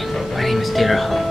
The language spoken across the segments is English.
my name is Taylor Hung,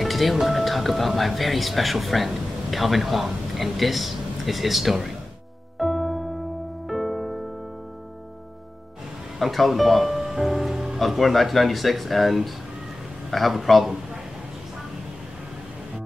and today we're going to talk about my very special friend, Calvin Huang, and this is his story. I'm Calvin Huang. I was born in 1996 and I have a problem.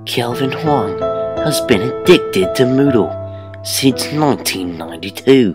Calvin Huang has been addicted to Moodle since 1992.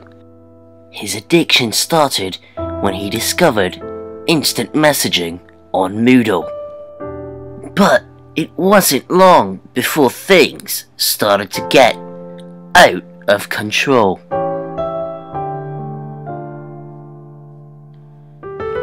His addiction started when he discovered instant messaging on Moodle. But it wasn't long before things started to get out of control.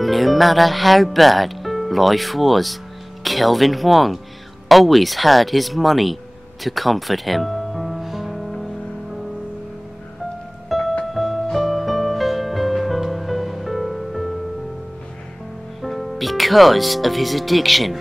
No matter how bad life was, Kelvin Huang always had his money to comfort him. Because of his addiction,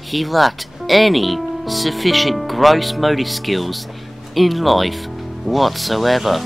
he lacked any sufficient gross motor skills in life whatsoever.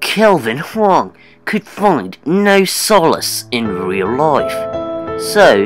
Kelvin Huang could find no solace in real life, so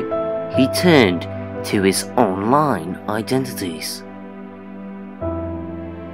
he turned to his online identities.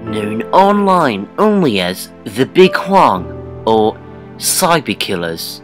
Known online only as the Big Huang or Cyber Killers,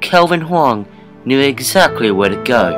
Kelvin Huang knew exactly where to go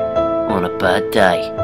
on a bad day.